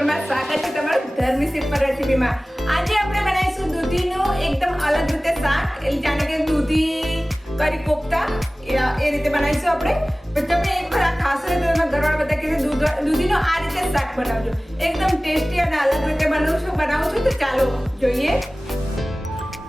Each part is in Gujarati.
પરમાર સ્વાગત છે તમારું ધર્મી સિમ્પલ રેસીપીમાં. આજે આપણે બનાવીશું દૂધીનું એકદમ અલગ રીતે શાક. એટલે જાણે કે દૂધી કરી કોફતા. એ રીતે બનાવીશું આપણે. પણ તમે એક વાર આ ખાશો તો તમે ઘરવાળા બધા કહેશે દૂધ, દૂધીનું આ રીતે શાક બનાવજો. એકદમ ટેસ્ટી અને અલગ રીતે બનાવું છું બનાવું છું. તો ચાલો જોઈએ.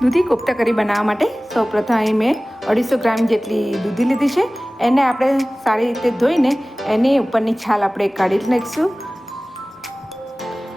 દૂધી કોફતા કરી બનાવવા માટે સૌપ્રથમ અહીં મેં અઢીસો ગ્રામ જેટલી દૂધી લીધી છે. એને આપણે સારી રીતે ધોઈને એની ઉપરની છાલ આપણે કાઢી નાખીશું.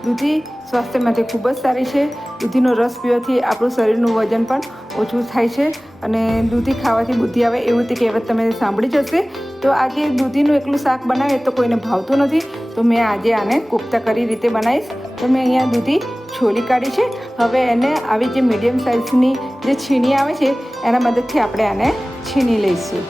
દૂધી સ્વાસ્થ્ય માટે ખૂબ જ સારી છે. દૂધીનો રસ પીવાથી આપણું શરીરનું વજન પણ ઓછું થાય છે અને દૂધી ખાવાથી બુદ્ધિ આવે એવું તે કહેવત તમે સાંભળી જ હશે. તો આજે દૂધીનું એકલું શાક બનાવે તો કોઈને ભાવતું નથી. તો મેં આજે આને કોફતા કરી રીતે બનાવીશ. તો મેં અહીંયા દૂધી છોલી કાઢી છે. હવે એને આવી જે મીડિયમ સાઇઝની જે છીણી આવે છે, એના મદદથી આપણે આને છીણી લઈશું.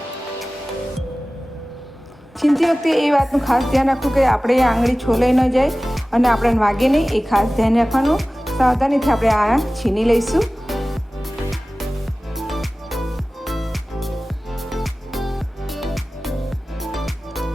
છીનતી વખતે એ વાતનું ખાસ ધ્યાન રાખવું કે આપણે આંગળી છોલાઈ ન જાય. અને આપણે વાગે નહીં, એ ખાસ ધ્યાન રાખવાનું. સાવધાનીથી આપણે આ છીની લઈશું.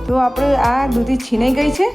તો આપણે આ દૂધી છીનાઈ ગઈ છે.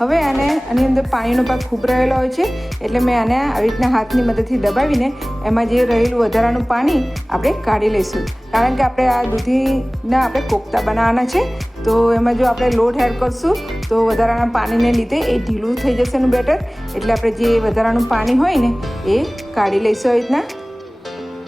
હવે આને આની અંદર પાણીનો ભાગ ખૂબ રહેલો હોય છે, એટલે મેં આને આવી રીતના હાથની મદદથી દબાવીને એમાં જે રહેલું વધારાનું પાણી આપણે કાઢી લઈશું. કારણ કે આપણે આ દૂધીના આપણે કોફતા બનાવવાના છે તો એમાં જો આપણે લોટ એડ કરશું, તો વધારાના પાણીને લીધે એ ઢીલું થઈ જશે એનું બેટર. એટલે આપણે જે વધારાનું પાણી હોય ને, એ કાઢી લઈશું આવી રીતના.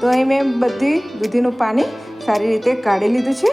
તો અહીં મેં બધી દૂધીનું પાણી સારી રીતે કાઢી લીધું છે.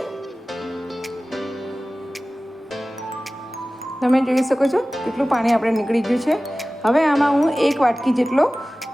તમે જોઈ શકો છો કેટલું પાણી આપણે નીકળી ગયું છે. હવે આમાં હું એક વાટકી જેટલો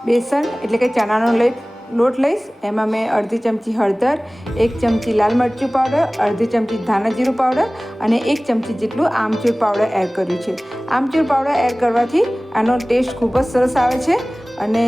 બેસન, એટલે કે ચણાનો લઈ લોટ લઈશ. એમાં મેં અડધી ચમચી હળદર, એક ચમચી લાલ મરચું પાવડર અડધી ચમચી ધાણા જીરું પાવડર અને એક ચમચી જેટલું આમચૂર પાવડર એડ કર્યું છે. આમચૂર પાવડર એડ કરવાથી આનો ટેસ્ટ ખૂબ જ સરસ આવે છે અને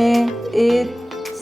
એ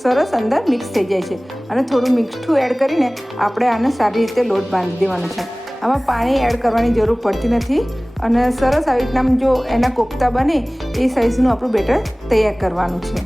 સરસ અંદર મિક્સ થઈ જાય છે. અને થોડું મીઠું એડ કરીને આપણે આને સારી રીતે લોટ બાંધી દેવાનો છે. આમાં પાણી એડ કરવાની જરૂર પડતી નથી અને સરસ આવી રીતના જો એના કોફતા બને, એ સાઇઝનું આપણું બેટર તૈયાર કરવાનું છે.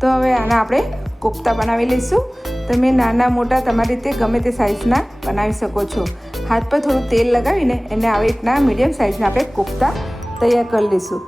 તો હવે આના આપણે કોફતા બનાવી લઈશું. તમે નાના, મોટા, તમારી રીતે ગમે તે સાઇઝના બનાવી શકો છો. હાથ પર થોડું તેલ લગાવીને એને આવી રીતના મીડિયમ સાઇઝના આપણે કોફતા તૈયાર કરી લઈશું.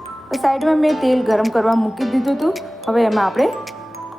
સાઈડમાં મેં તેલ ગરમ કરવા મૂકી દીધું હતું. હવે એમાં આપણે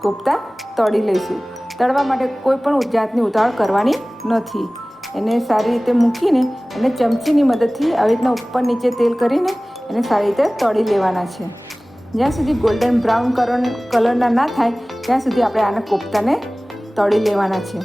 કોફતા તળી લઈશું. તળવા માટે કોઈ પણ જાતની ઉતાવળ કરવાની નથી. એને સારી રીતે મૂકીને એને ચમચીની મદદથી આવી રીતના ઉપર નીચે તેલ કરીને એને સારી રીતે તળી લેવાના છે. જ્યાં સુધી ગોલ્ડન બ્રાઉન કલર કલરના ના થાય ત્યાં સુધી આપણે આના કોફતાને તળી લેવાના છે.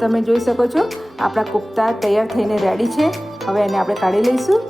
તમે જોઈ શકો છો, આપણા કોફતા તૈયાર થઈને રેડી છે. હવે એને આપણે કાઢી લઈશું.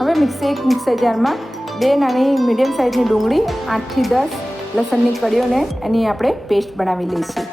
હવે મિક્સી, એક મિક્સર જારમાં બે નાની મીડિયમ સાઇઝની ડુંગળી, આઠથી દસ લસણની કળીઓને એની આપણે પેસ્ટ બનાવી લઈશું.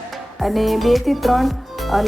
અને બેથી ત્રણ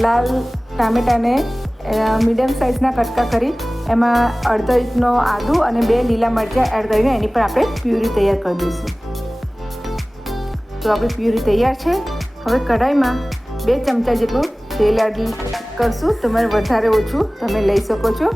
લાલ ટામેટાને મીડિયમ સાઇઝના કટકા કરી, એમાં અડધો ઇંચનો આદુ અને બે લીલા મરચાં એડ કરીને એની પર આપણે પ્યુરી તૈયાર કરી દઈશું. તો આપણી પ્યુરી તૈયાર છે. હવે કઢાઈમાં બે ચમચા જેટલું તેલ એડ કરશું. તમારે વધારે ઓછું તમે લઈ શકો છો.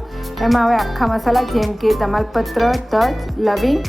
એમાં હવે આખા મસાલા જેમ કે તમાલપત્ર, તજ, લવિંગ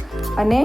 અને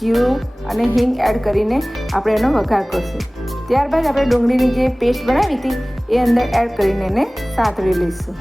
જીરું અને હિંગ એડ કરીને આપણે એનો વઘાર કરશું. ત્યારબાદ આપણે ડુંગળીની જે પેસ્ટ બનાવી હતી, એ અંદર એડ કરીને એને સાતળી લઈશું.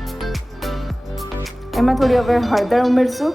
એમાં થોડી હવે હળદર ઉમેરશું,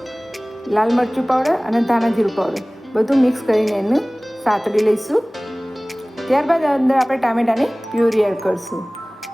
લાલ મરચું પાવડર અને ધાણા જીરું પાવડર બધું મિક્સ કરીને એને સાતળી લઈશું. ત્યારબાદ અંદર આપણે ટામેટાની પ્યુરી એડ કરશું.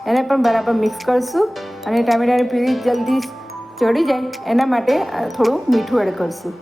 એને પણ બરાબર મિક્સ કરશું અને ટામેટાની પ્યુરી જલ્દી ચડી જાય એના માટે થોડું મીઠું એડ કરશું.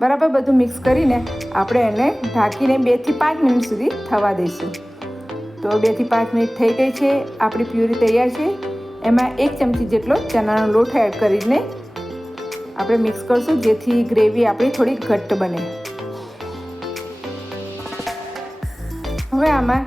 બરાબર બધું મિક્સ કરીને આપણે એને ઢાંકીને બેથી પાંચ મિનિટ સુધી થવા દઈશું. તો બેથી પાંચ મિનિટ થઈ ગઈ છે, આપણી પ્યુરી તૈયાર છે. એમાં એક ચમચી જેટલો ચણાનો લોટ એડ કરીને આપણે મિક્સ કરશું જેથી ગ્રેવી આપણી થોડી ઘટ્ટ બને. હવે આમાં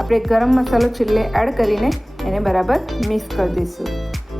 આપણે ગરમ મસાલો છેલ્લે એડ કરીને એને બરાબર મિક્સ કરી દઈશું.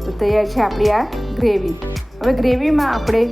તો તૈયાર છે આપણી આ ગ્રેવી હવે ગ્રેવીમાં આપણે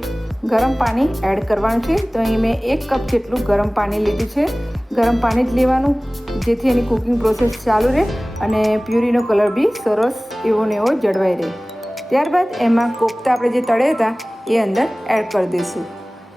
ગરમ પાણી એડ કરવાનું છે. તો અહીં મેં એક કપ જેટલું ગરમ પાણી લીધું છે. ગરમ પાણી જ લેવાનું. જેથી એની કુકિંગ પ્રોસેસ ચાલુ રહે અને પ્યુરીનો કલર બી સરસ એવો ને એવો જળવાઈ રહે. ત્યારબાદ એમાં કોફતા આપણે જે તળે હતા, એ અંદર એડ કરી દઈશું.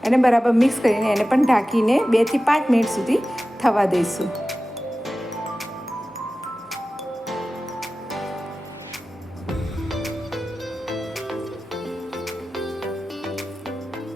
એને બરાબર મિક્સ કરીને એને પણ ઢાંકીને બેથી પાંચ મિનિટ સુધી થવા દઈશું.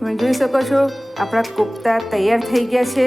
તમે જોઈ શકો છો, આપણા કોફતા તૈયાર થઈ ગયા છે.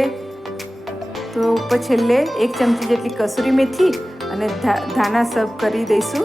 તો ઉપર છેલ્લે એક ચમચી જેટલી કસૂરી મેથી અને ધાના સર્વ કરી દઈશું.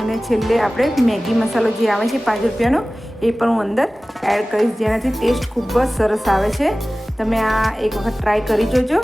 અને છેલ્લે આપણે મેગી મસાલો જે આવે છે પાંચ રૂપિયાનો, એ પણ હું અંદર એડ કરીશ, જેનાથી ટેસ્ટ ખૂબ જ સરસ આવે છે. તમે આ એક વખત ટ્રાય કરી જોજો.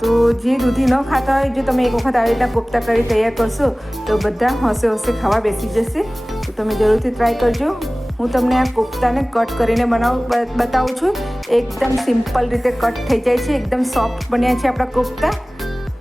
તો જે દૂધી ન ખાતા હોય, જો તમે એક વખત આવી રીતના કોફતા કરી તૈયાર કરશો, તો બધા હોંશે હોંશે ખાવા બેસી જશે. તો તમે જરૂરથી ટ્રાય કરજો. હું તમને આ કોફતાને કટ કરીને બનાવ બતાવું છું. એકદમ સિમ્પલ રીતે કટ થઈ જાય છે. એકદમ સોફ્ટ બન્યા છે આપણા કોફતા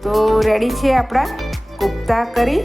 તો રેડી છે આપણા કોફતા કરી.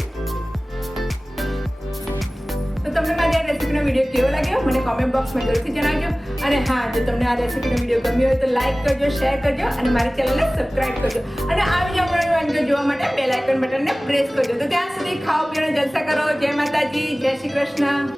તો તમને મારી રેસીપીનો વીડિયો કેવો લાગ્યો? મને કોમેન્ટ બોક્સમાં જરૂરથી જણાવજો. અને હા, જો તમને આ રેસીપીનો વીડિયો ગમ્યો હોય તો લાઈક કરજો શેર કરજો અને મારી ચેનલને સબસ્ક્રાઇબ કરજો. અને આવી જ અમારી વાનગીઓ જોવા માટે બેલ આઇકન બટનને પ્રેસ કરજો. તો ત્યાં સુધી ખાઓ પીવાનો જલસા કરો. જય માતાજી, જય શ્રી કૃષ્ણ.